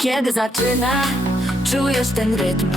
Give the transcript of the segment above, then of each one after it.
Kiedy zaczyna, czujesz ten rytm.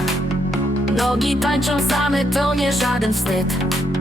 Nogi tańczą same, to nie żaden wstyd.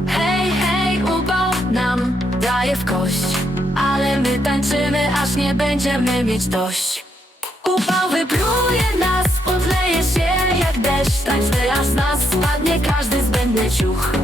Hej, hej, upał nam daje w kość. Ale my tańczymy, aż nie będziemy mieć dość. Upał wypluje nas, podleje się jak deszcz. Tańczmy, aż nas spadnie każdy zbędny ciuch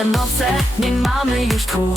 Gorące noce, nie mamy już tchu.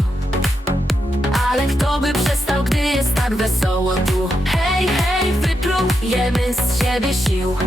Ale kto by przestał, gdy jest tak wesoło tu? Hej, hej, wyprujemy z siebie sił.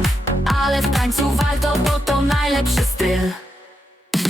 Ale w tańcu warto, bo to najlepszy styl.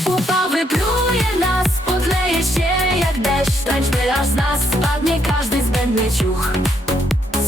Upał wypluje nas, podleje się jak deszcz. Tańczmy aż z nas spadnie każdy zbędny ciuch.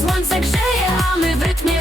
Słońce grzeje, a my w rytmie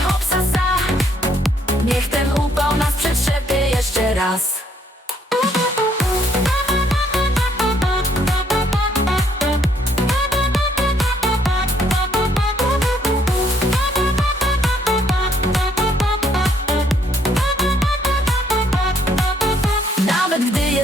Niech ten upał nas przetrzepie jeszcze raz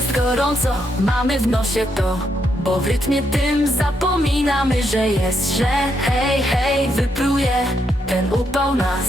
jest gorąco, mamy w nosie to Bo w rytmie tym zapominamy, że jest że Hej, hej, wypluje ten upał nas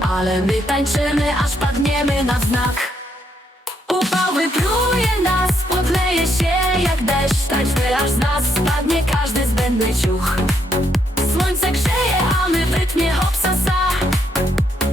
Ale my tańczymy, aż padniemy na znak. Upał wypluje nas, podleje się jak deszcz Tańczmy, aż z nas spadnie każdy zbędny ciuch. Słońce grzeje, a my w rytmie hopsa sa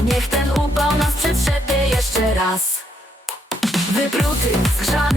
Niech ten upał nas przetrzepie jeszcze raz. Wypruty, ale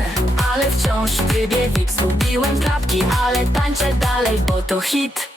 wciąż w trybie VIP Zgubiłem klapki, ale tańczę dalej, bo to hit